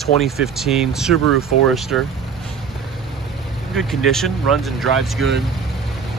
2015 Subaru Forester. Good condition, runs and drives good.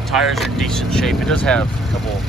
Tires are in decent shape. It does have a couple,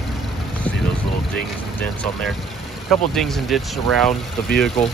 see those little dings and dents on there. A couple dings and dents around the vehicle.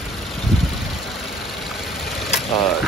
Uh,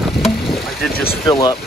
I did just fill up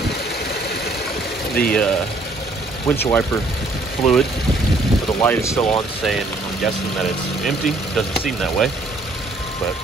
the uh, windshield wiper fluid, but the light is still on saying, I'm guessing that it's empty. Doesn't seem that way, but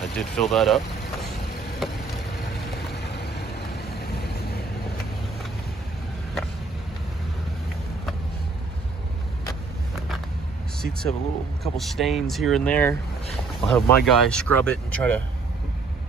I did fill that up. Seats have a little couple stains here and there. I'll have my guy scrub it and try to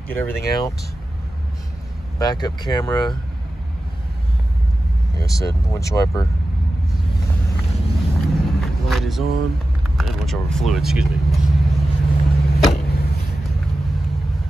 get everything out. Backup camera. Like I said, windshield wiper. Light is on. And windshield fluid, excuse me.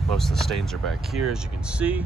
Most of the stains are back here, as you can see.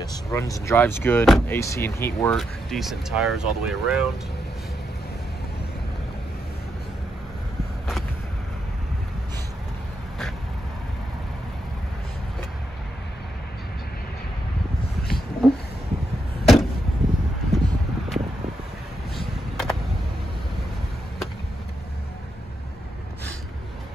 Yes, runs and drives good. AC and heat work. Decent tires all the way around.